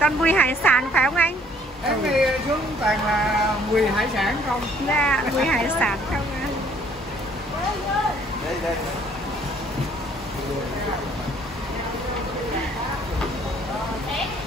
Toàn mùi hải sản phải không anh? Cái này xuống toàn là mùi hải sản không? Dạ, mùi hải sản không anh? Đây, đây.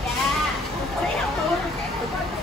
Dạ. Thế không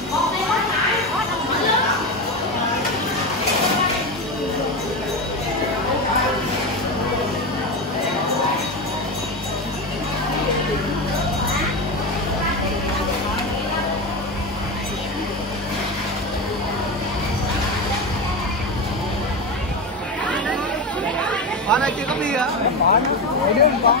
Bỏ nó, để đứa con.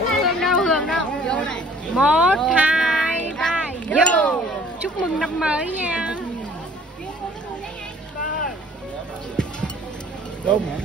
Hương đâu, Hương đâu Một, hai, ba, vô Chúc mừng năm mới nha Đúng hả?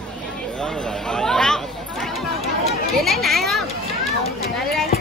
Chị lấy lại không? Đây, đây,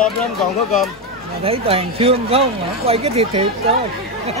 cơm lên còn có cơm. Mà thấy toàn xương không mà quay cái thịt thịt thôi.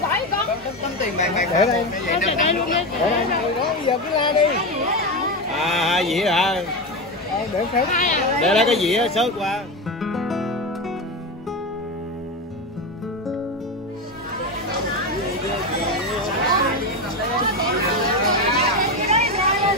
Bỏ đi con Tấm tiền bạc bạc. Để đây. Để đây luôn đi Để đây đó bây giờ cứ la đi. À hai dĩa hả? Để phép. Để lấy cái dĩa sớt qua.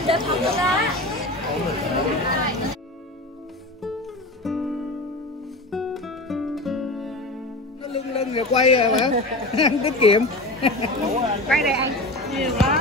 Nó lưng lưng rồi quay rồi mà. Tiết kiệm. Quay đây anh Nhiều quá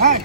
Hai.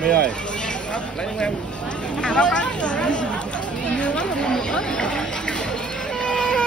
Đi rồi. Lấy không em? À có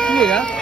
Cái gì đó?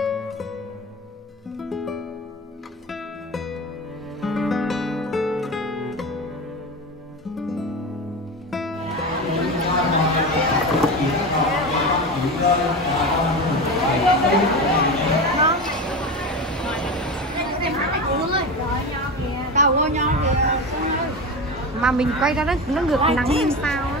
Mình quay ra nó, nó ngược nắng hay sao á.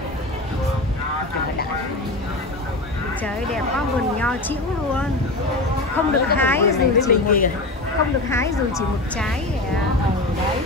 Trời đẹp quá vườn nho chĩu luôn. Không được hái dù chỉ một, Không được hái dù chỉ một trái kìa đấy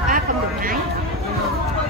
À không được hái.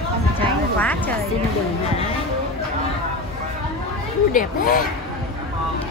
Không được hái quá trời. Xin đừng đẹp thế.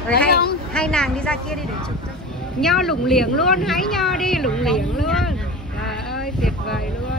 Rồi hai, hai nàng đi ra kia đi để chụp cho. Nho lủng liếng luôn, hái nho đi lủng liếng luôn. Trời ơi tuyệt vời luôn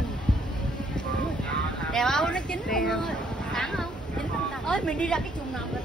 Đẹp không? Nó chín Đẹp. không ơi? Sáng không? Chín không ta? Ơi mình đi ra cái chuồng nào rồi?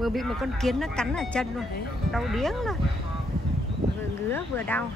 Vừa bị một con kiến nó cắn ở chân luôn. Đau điếng luôn vừa ngứa vừa đau.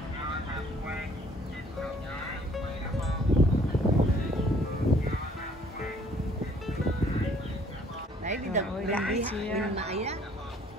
Đấy bây giờ mình đã đi mình ấy đó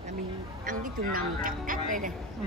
là mình ăn cái chùm nào mình cắt cắt đây này. Ừ.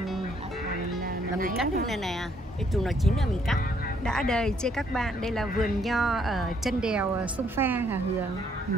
là mình cắt cái này nè cái chùm nào chín là mình cắt đã đời chưa các bạn? Đây là vườn nho ở chân đèo ờ, sông pha hả hường? Ừ.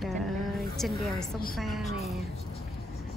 Trời ơi, chân đèo sông pha nè.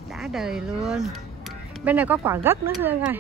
Đã đời luôn. Bên này có quả gấc nữa hương ơi.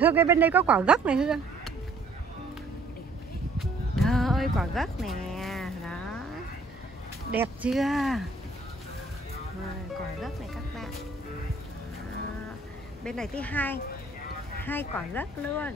Hương ơi bên đây có quả gấc này hương. Trời ơi quả gấc nè. Đó. Đẹp chưa? Rồi, quả gấc này các bạn. Đó. bên này thứ hai hai quả gấc luôn.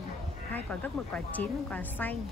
Hai quả gấc một quả chín, một quả xanh.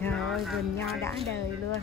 Trời ơi vườn nho đã đời luôn.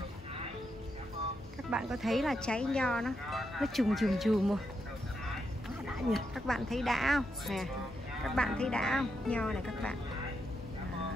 Các bạn có thấy là trái nho nó nó trùng trùng trùng không? Đã nhỉ? Các bạn thấy đã không? Nè, các bạn thấy đã không? Nho này các bạn. Đó.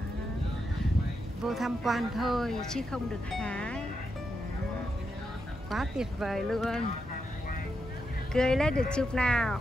vô tham quan thôi, chứ không được hái. Đó. quá tuyệt vời luôn. Cười lên được chụp nào?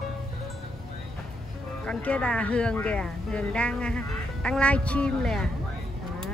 Còn kia là hường kìa hường đang à, đang live stream nè. Đó.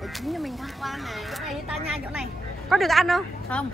để chín cho mình tham quan này. Chỗ này ta nha chỗ này. Có được ăn không? Không.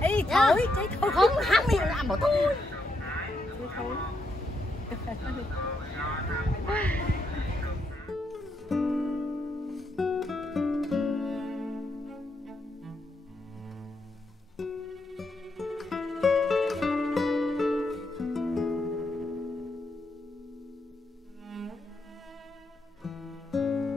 Ê, thối, cháy thối. Không hắn mình làm bảo thôi Thối thối